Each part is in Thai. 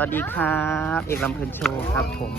สวัสดีครับ เอกลำเพลินโชว์ครับผม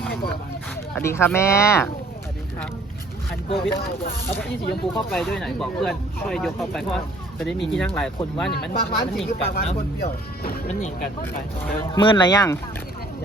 สวัสดีครับแม่สวัสดีครับอันโกวิดเอาเก้าอี้สีชมพูเข้าไปด้วยหน่อยบอกเพื่อนช่วยยกเข้าไปเพราะว่าจะได้มีที่นั่งหลายคนว่าเนี่ยมันปากหวานมันจหรินีงคือกัปานกหวานเนาะคนเปรี้ยวมันหนีกันไปเดินมื่นอะไรยัง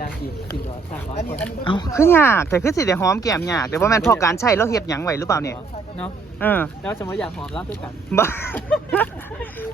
ยางกี่สี่ร้อยสามร้อยอันคนี้นอันนี้เอ้าคือยากแต่คือสิเดี๋ยวหอมแก้มยากเดี๋ยวว่าแม่นพอการใช้แล้วเฮ็ดหยังไหวหรือเปล่าเนี่ยเนาะเออแล้วสมมติอยากหอมรับด้วยกันบ้า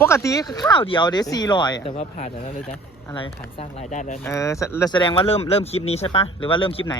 ปกติข้าวเดียวเดี๋ยวสี่ร้อยแต่ว่าผ่านแล้วเลยนะ อะไรผ่านสร้างรายได้แล้วเอนะอแสแสดงว่าเริ่มเริ่มคลิปนี้ใช่ปะหรือว่าเริ่มคลิปไหน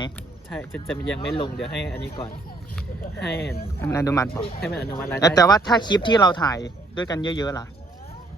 ใช่จะจะยังไม่ลงเดี๋ยวให้อันนี้ก่อน ให้ให้มันอนุมัติบอกให้มันอนุมัติรายแต่ได้แต่ว่าถ้าคลิปที่เราถ่ายด้วยกันเยอะๆล่ะ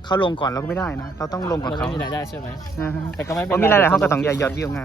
เขาลงก่อนเราก็ไม่ได้นะ เราต้องลงก่อนเราเขาไม่มีรายได้ใช่ไหมนะฮะแต่ก็ไม่เพเป็นราะมีรายได้เขาก็ต้องยอดวิวไง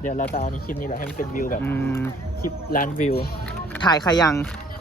เดี๋ยวเราจะเอาในคลิปนี้แหละให้มันเป็นวิวแบบอืมคลิปล้านวิวถ่ายใครยัง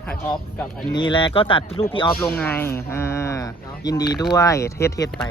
ถ่ายออฟกับอันนี้ นี่แหละก็ตัดรูปพี่ออฟลงไงอ่ายินดีด้วยเทสเทสไป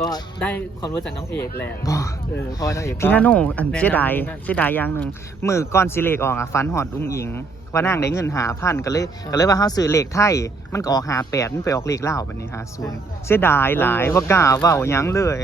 ก็ได้ความรู้จากน้องเอกแหละบ่เออเพราะว่าน้องเอกก็ พี่นาโนอันแนะนำเสียดายนี่นั่นเสียดายอย่างหนึ่งมือก้อนสิเลกออกอะฟันหอดอุ้งอิง ว่านั่งได้เงินหาพันก็เลยก็เลยว่าเฮาซื้อเลขไทย มันก็ออกหาแปดมันไปออกเลขเล่าวแบบนี้หาศูนย์เสียดายหลายว่ากล้าเว้าหยังเลย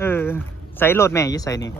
เออใส่รถแม่อยู่ใส่นี่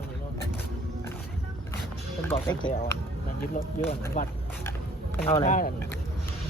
ฉันบอกตั้งแต่เอามันยึดรถเยอะวัดเอาอะไร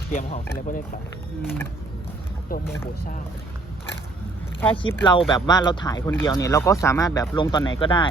เตรียมของอะไรก็ได้ไปอืมตัวโมโหชา ถ้าคลิปเราแบบว่าเราถ่ายคนเดียวเนี่ยเราก็สามารถแบบลงตอนไหนก็ได้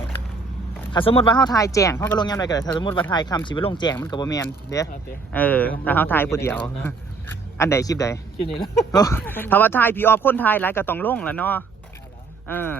ถ้าสมมติว่าเฮาถ่ายแจ้งเฮาก็ลงยามใดก็ได้ถ้าสมมติว่าถ่ายคำสิไปลงแจ้งมันก็บ่แม่นเด้โอเคเออถ้าเฮาถ่ายผู้เดียว อันใดคลิปใดคลิปนี้แล้วถ้าว่าทายพี่ออฟคนทายไลฟ์ก็ต้องลงแล้วเนาะเอาละเออ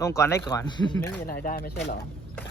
ลงก่อนได้ก่อน ไม่มีรายได้ไม่ใช่เหรอ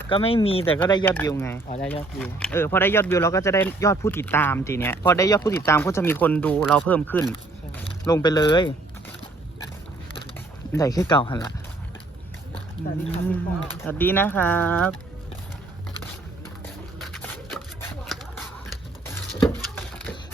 ก็ไม่มีแต่ก็ได้ยอดวิวไง อ๋อได้ยอดวิว เออพอได้ยอดวิวเราก็จะได้ยอดผู้ติดตามทีเนี้ย พอได้ยอดผู้ติดตามก็จะมีคนดูเราเพิ่มขึ้นใช่ไหมลงไปเลย ได้แค่เก่าหันละสวัสดีครับพี่ปอสวัสดีนะครับ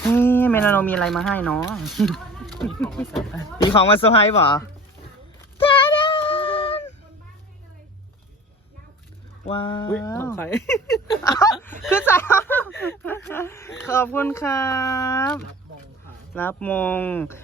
เฮ้ยเมลาโนมีอะไรมาให้เนาะมีของมาส่งมีของมาเซอร์ไพรส์เปล่าแจ๊ดนว้าอุ้ยขอวงใครขึ้นใจขอบคุณครับ รับมงค่ะรับมง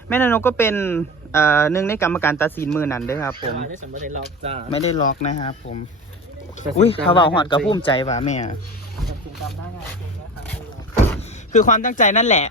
แม่นานกก็เป็น เอ่อหนึ่งในกรรมการตัดสินมือนั้นด้วยครับ ผมได้สมบัติในรอบจ้าไม่ได้ล็อกนะครับผม อุ้ยเขาบอกหอดกับภูมิใจว่ะแม่ จับกลุ่มจำได้ไงคุณนะครับคือความตั้งใจนั่นแหละ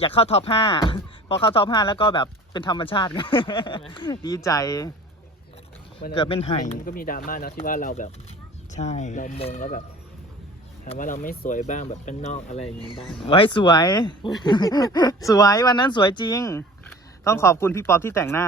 อยากเข้าท็อปห้าพอเข้าท็อปห้าแล้วก็แบบเป็นธรรมชาติ ดีใจวันเกือบเป็นไห่ มัก็มีดราม่าเนอะที่ว่าเราแบบใช่เรามงแล้วแบบถามว่าเราไม่สวยบ้างแบบเป็นนอกอะไรอย่างนี้บ้างไว้สวย สวยวันนั้นสวยจริง ต้องขอบคุณพี่ป๊อปที่แต่งหน้า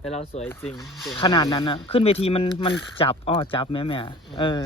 แต่เราสวยจริงจริงขนาดนั้นนะขึ้นเวทีมันมันจับอ้อจับแม่แม่เออ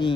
นี่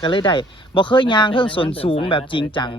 ก็เลยได้บอกเคยยางเทิงส่วนสูงแบบจริงจัง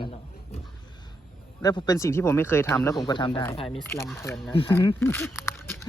แล้วเป็นสิ่งที่ผมไม่เคยทำแล้วผมก็ทำได้ถ่ายมิสลำเพลินนะคะ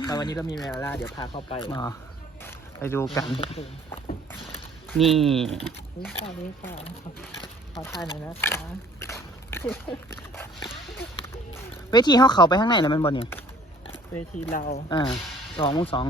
แต่วันนี้เรามีเวลาเดี๋ยวพาเข้าไปอ๋อไปดูกัน นี่นี่ค่ะนี่ค่ะขอถ่ายหน่อยนะคะ เวทีเขาเขาไปข้างในนะแมันบอลเนี่ยเวทีเราอ่าสองโมงสอง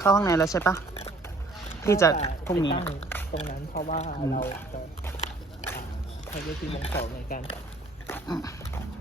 เข้าข้างในแล้วใช่ปะที่จะพรุ่งนี้ไปตั้ตรงนั้นเพราะว่าอืมเราจะอ่าใช้เวทีมงสองในการ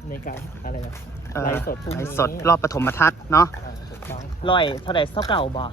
ในการอะไรนะเอ่อไลฟ์สดพรุ่งไลนี้ฟ์สดรอบปฐมทัศน์เนาะอ่าถูกต้องร้อยเท่าไหร่เท่าเก่าบ่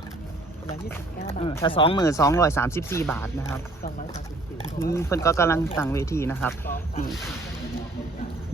ร้อยยี่สิบเก้าบาเอทอถ้าสองหมื่นสองร้อยสามสิบสี่บาทนะครับสองร้อยสามสิบสี่นี่เพิ่นก็กำลังตั้งเวทีนะครับนี่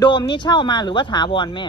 โดมนี่เช่ามาหรือว่าถาวรแม่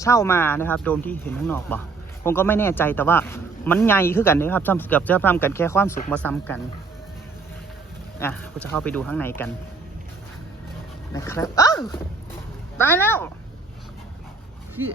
เช่ามานะครับ โดมที่เห็นข้างนอกบ่ผมก็ไม่แน่ใจแต่ว่ามันใหญ่คือกันนะครับซ้ำเกือบจะซ้ำกันแค่ความสุขมาซ้ำกันอะก็จะเข้าไปดูข้างในกันนะครับอ้าวตายแล้วพี่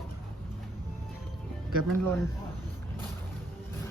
เกือบมันลน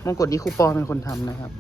มงกุฎนี้ครูปอเป็นคนทำนะครับ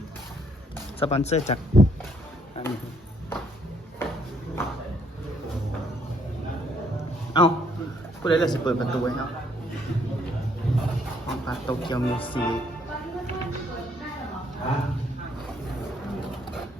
สปอนเซอร์จากอันนี้ เอาผู้ใดเลยสิเปิดประตูให้เนาะห้องพักโตเกียวมิวสิก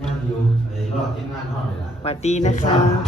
ยังอยู่ไอ้รอบที่งานห้องเลยล่ะสวัสดีนะครับ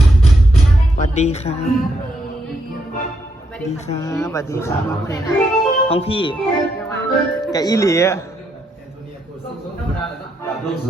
สวัสดีครับสวัสดีครับสวัสดีครับห้องพี่กับอีหลีอะ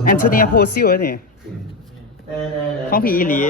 แอนโทเนียโพซิลเนี่ยห้องผีอีหลี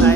ใช่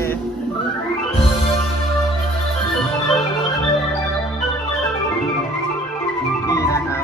นี่นะครับ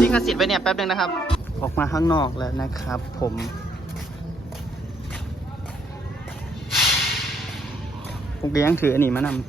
ลิขสิทธิ์ไปเนี่ยแป๊บนึงนะครับ ออกมาข้างนอกแล้วนะครับผมพวกเลี้ยงถืออันนี้มานำ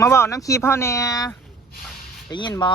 มาบอกน้ำคีพ่อแน่ไปยินบอ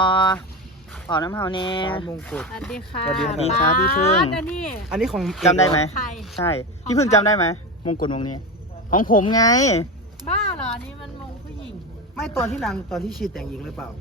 บอกน้ำเผาแน่ร้านมงกุฎ สวัสดีค่ะสวัสดีครับสวัสดีครับพี่พึ่งบ้านอันนี้อันนี้ของจำได้ไหม ใครใช่ พี่เพิ่งจำได้ไหมมงกุฎวงนี้ ของผมไง บ้าเหรอนี่มันมงผู้หญิงไม่ตอนที่นางตอนที่ชีแต่งหญิงหรือเปล่าเหรอ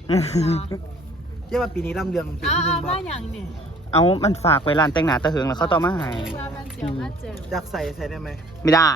เรียกว่าปีนี้ร่ำเรืองเป็นเอาที่หนึ่เอางบอบ้ากอย่างนี่เอามันฝากไว้ร้านแต่งหน้าตะเหิงแล้วเขาต่อมาให้ว่ามันเสียวมาเจออยากใส่ใส่ได้ไหมไม่ได้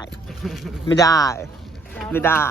ไม่ได้ ไม่ได้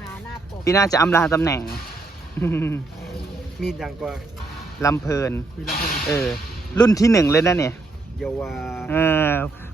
หาหน้าปกพี่น่าจะอำลาตำแหน่ง มีดังกว่า ลำเพลินมีลำโพงเออ รุ่นที่หนึ่งเลยนะเนี่ย เยาวาเออ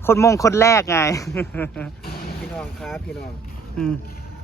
คนมงคนแรกไง พี่น้องครับพี่น้อง อืม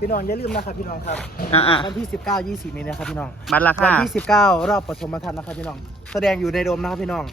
พี่น้องอย่าลืมนะครับพี่น้องครับอะอะวันที่ 19 20นี้นะครับพี่น้องบัตรราวัคาที่ 19 รอบปฐมทัศน์นะครับพี่น้อง แสดงอยู่ในโดมนะครับพี่น้อง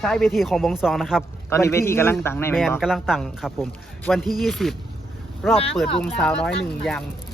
ใช้เวทีของวงซองนะครับตอนนี้เวทีกำลังตั้งในแมแมนนกำลังตั้งครับผม วันที่ 20 รอบเปิดวงสาวน้อยหนึ่งอย่างอืม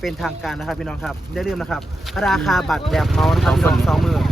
เป็นทางการนะครับพี่น้องครับอย่าลืมนะครับ ราคาบัตรแบบเมาส์นะครับพี่น้องสองหมื่น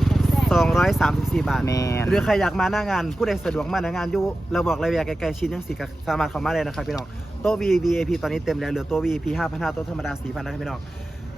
สองร้อยสามสิบสี่บาท แมน หรือใครอยากมาหน้างาน ผู้ใดสะดวกมาหน้างานอยู่เราบอกระยะไกลๆชิ้นยังสีกับสามารถเข้ามาเลยนะครับพี่น้องโต๊ะ VIP ตอนนี้เต็มแล้วเหลือโต๊ะ VIP 5,500โต๊ะธรรมดา4,000นะครับพี่น้อง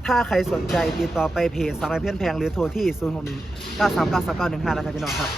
ถ้าใครสนใจติดต่อไปเพจสาวน้อยเพื่อนแพงหรือโทรที่0 6 1 9 3 9 3 9 1 5นะครับพี่น้องครับ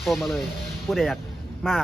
โทรมาเลย ผู้ใดอยากมา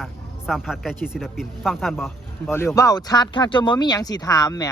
สัมผัสใกล้ชิดศิลปิน ฟังท่านบอบอเร็วเบ้าชัดค่ะจนบ่มีหยังสีถามแหม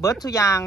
เบิร์ดทุกอย่าง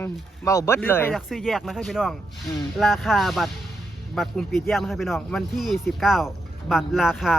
เบ้าเบิร์ดหรือเลย ใครอยากซื้อแยกนะครับพี่น้อง อืม ราคาบัตรบัตรกลุ่มปิดแยกนะครับพี่น้อง วันที่ 19 บัตรราคา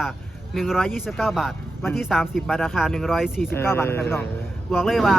129 บาท วันที่ 30 บัตรราคา 149 บาทนะครับพี่น้อง บอกเลยว่า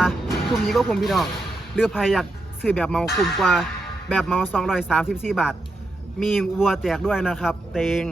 คุ้มนี้ก็คุ้มพี่น้องหรือใครอยากซื้อแบบเมาคุ้มกว่าแบบเมา234 บาท มีวัวแจกด้วยนะครับ เตง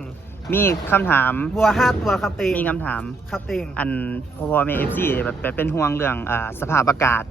มีคำถาม วัว 5 ตัวครับเตงมีคำถาม ครับเตง อันพอพอเมเอฟซีแบบแบบเป็นห่วงเรื่องอ่าสภาพอากาศ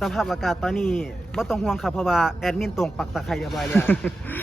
สภาพอากาศตอนนี้บ่ต้องห่วงครับเพราะว่าแอดมินตรงปักตะไคร้เรียบร้อยแล้ว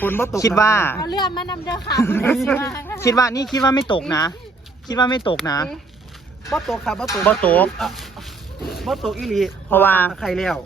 ฝนบ่ตกคิดว่า เอาเลื่อนมานำเด้อค่ะคุณสิมาคิดว่านี่คิดว่าไม่ตกนะ คิดว่าไม่ตกนะ บ่ตกครับบ่ตกบ่ตกบ่ตกอีหลีเพราะว่า ปักตะไคร้แล้ว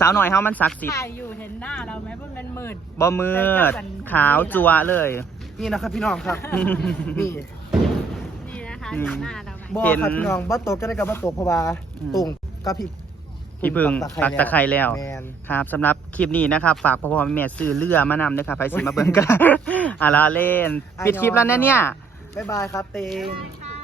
สาวหน่อยเฮามันศักดิ์สิทธิ์ถ่ายอยู่เห็นหน้าเราไหมว่ามันมืด บ่มืดขาวจัวเลย นี่นะครับพี่น้องครับนี่นี่นะคะอืมเห็นหน้าเราไหมบ่เห็น ครับพี่น้องบ่ตกก็ได้กับบ่ตกเพราะว่าอืมตุงกับพี่ พี่พึ่งปักตะไคร้แล้ว แมนครับสำหรับคลิปนี้นะครับ ฝากพ่อพ่อแม่ซื้อเรือมานำนะครับไปสิมาเบิ่งกันอะละเล่น ปิดคลิปแล้วนะเนี่ยบ๊ายบายครับเตง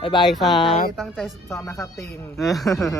บ๊ายบายครัตั้งบใจตั้งใจซ้อมนะครับเตง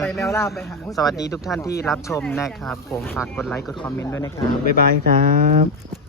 ไปแมวล่าไปหาสวัสดีทุกท่านที่รับชมนะครับ ผมฝากกดไลค์กดคอมเมนต์ด้วยนะครับ บ๊ายบายครับ